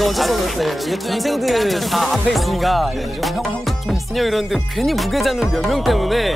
어쩔 수 없어요. 이제 동생들 다 앞에 있으니까 좀 형, 형식 좀 했어. 그냥 이러는데 괜히 무게자는 몇 명 때문에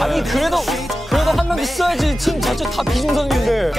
아니, 그래도, 그래도 한 명 있어야지. 팀 전체 다 비중성인데.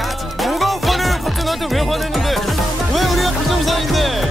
뭐가 화내는 갑자기 나한테 왜 화내는데 왜 우리가 비정상인데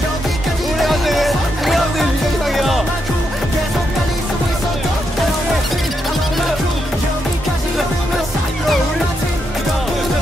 우리한테 우리한테 비정상이야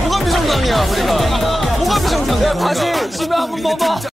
뭐가 비정상이야 우리가 다시 집에 한번 봐봐.